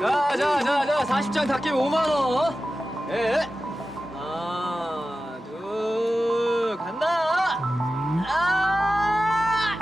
자, 자, 자, 자, 40장 닭김 5만 원. 예. 하나, 둘, 간다. 아!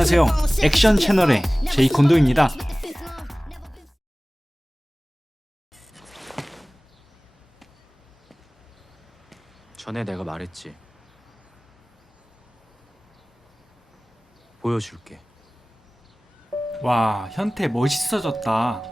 안녕하세요. 액션 채널의 제이 곤도입니다. 전에 내가 말했지. 보여줄게. 와, 현태 멋있어졌다.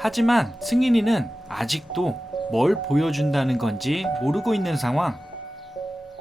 하지만 승인이는 아직도 뭘 보여준다는 건지 모르고 있는 상황.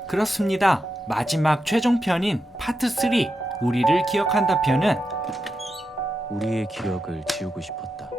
그렇습니다. 마지막 최종편인 파트 3 우리를 기억한다 편은 우리의 기억을 지우고 싶었다.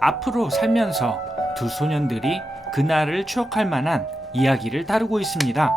앞으로 살면서 두 소년들이 그날을 추억할 만한 이야기를 다루고 있습니다.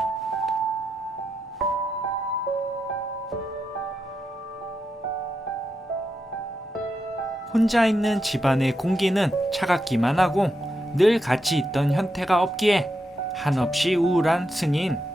혼자 있는 집안의 공기는 차갑기만 하고 늘 같이 있던 현태가 없기에 한없이 우울한 승인.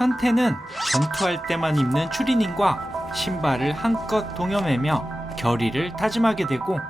현태는 전투할 때만 입는 추리닝과 신발을 한껏 동여매며 결의를 다짐하게 되고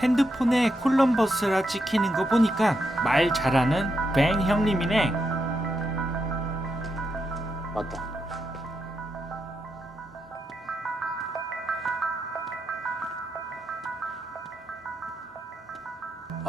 핸드폰에 콜럼버스라 찍히는 거 보니까 말 잘하는 뱅 형님이네. 맞다.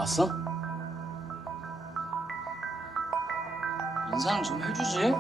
왔어? 인사는 좀 해주지.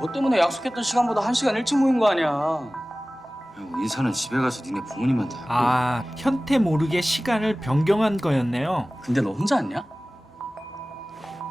너 때문에 약속했던 시간보다 한 시간 일찍 모인 거 아니야. 형, 인사는 집에 가서 니네 부모님한테 하고 아, 현태 모르게 시간을 변경한 거였네요. 근데 너 혼자 왔냐?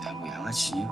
내가 뭐 양아치니?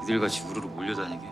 니들같이 우르르 몰려다니게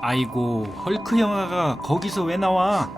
아이고 헐크 영화가 거기서 왜 나와?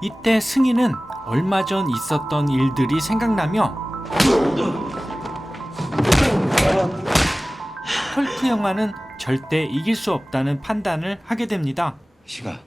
이때 승희는 얼마 전 있었던 일들이 생각나며 헐크 영화는 절대 이길 수 없다는 판단을 하게 됩니다. 시가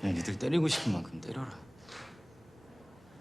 그냥 니들 때리고 싶은 만큼 때려라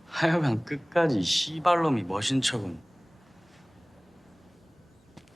하여간 끝까지 씨발놈이 멋인 척은.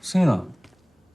승인아,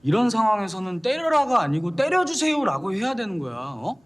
이런 상황에서는 때려라가 아니고 때려주세요라고 해야 되는 거야. 어?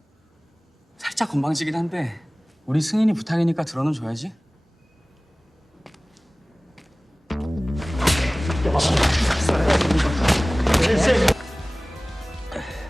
살짝 건방지긴 한데 우리 승인이 부탁이니까 들어는 줘야지.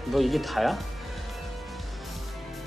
너 이게 다야?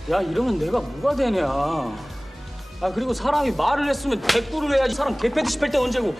야 이러면 내가 뭐가 되냐? 아 그리고 사람이 말을 했으면 대꾸를 해야지 사람 개패듯이 팰때 언제고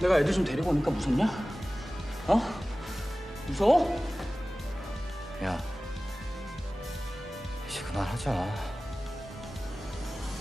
내가 애들 좀 데리고 오니까 무섭냐? 어? 무서워? 야 이제 그만하자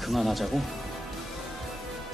그만하자고?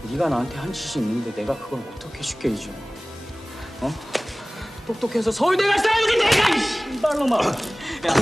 네가 나한테 한 짓이 있는데 내가 그걸 어떻게 쉽게 잊어? 어? 똑똑해서 서울대 갈 사람이지 내가 이 씨발놈아 야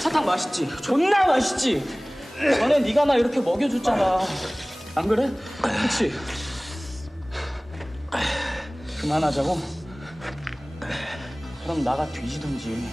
사탕 맛있지? 존나 맛있지? 전에 네가 나 이렇게 먹여줬잖아 안 그래? 그치? 그만하자고? 그럼 나가 뒤지던지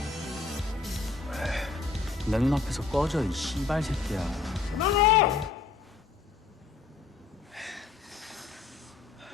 내 눈앞에서 꺼져 이 씨발 새끼야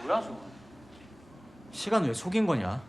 뭐야 저거 시간 왜 속인 거냐?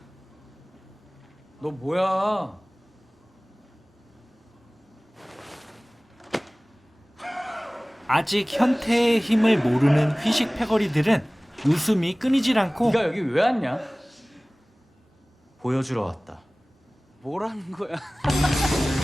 너 뭐야 아직 현태의 힘을 모르는 휘식 패거리들은 웃음이 끊이질 않고 네가 여기 왜 왔냐? 보여주러 왔다. 뭐라는 거야?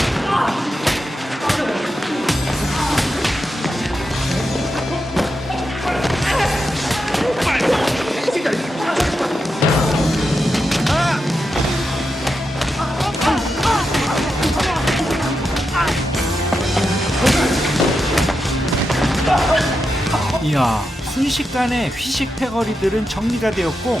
이야, 순식간에 휘식 패거리들은 정리가 되었고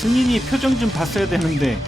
승인이 표정 좀 봤어야 되는데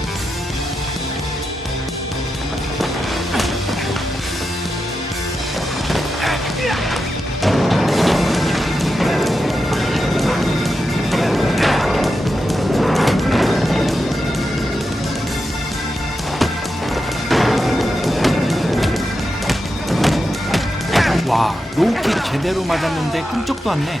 제대로 맞았는데 꿈쩍도 않네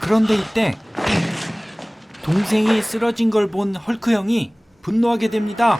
그런데 이때 동생이 쓰러진 걸 본 헐크 형이 분노하게 됩니다.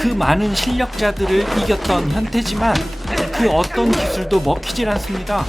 그 많은 실력자들을 이겼던 현태지만 그 어떤 기술도 먹히질 않습니다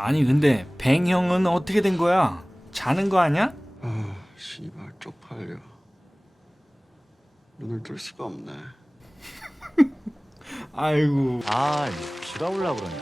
아니 근데 뱅 형은 어떻게 된 거야? 자는 거 아니야? 아, 씨발 쪽팔려. 눈을 뜰 수가 없네. 아이고 아, 비가 올라 그러냐?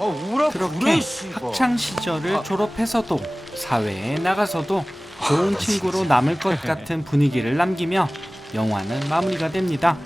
아, 우라 그렇게 학창 시절을 졸업해서도 사회에 나가서도 좋은 친구로 남을 것 같은 분위기를 남기며 영화는 마무리가 됩니다.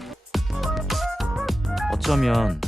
어쩌면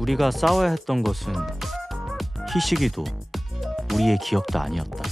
우리가 싸워야 했던 것은 희식이도 우리의 기억도 아니었다.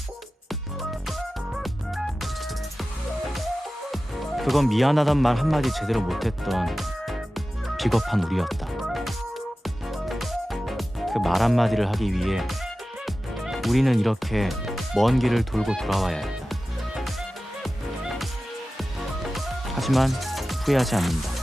그건 미안하단 말 한마디 제대로 못했던 비겁한 우리였다. 그 말 한마디를 하기 위해 우리는 이렇게 먼 길을 돌고 돌아와야 했다. 하지만 후회하지 않는다.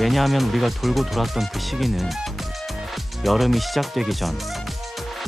왜냐하면 우리가 돌고 돌았던 그 시기는 여름이 시작되기 전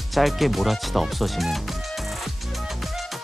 짧게 몰아치다 없어지는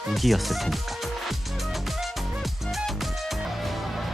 우기였을 테니까.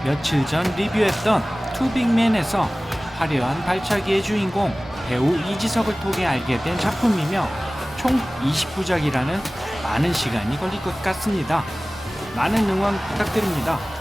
며칠 전 리뷰했던 투빅맨에서 화려한 발차기의 주인공 배우 이지석을 통해 알게 된 작품이며 총 20부작이라는 많은 시간이 걸릴 것 같습니다. 많은 응원 부탁드립니다.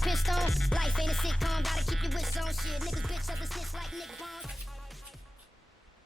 Pissed on. Life ain't a sitcom, gotta keep your wits on shit. Niggas bitch up the snitch like Nick Bond.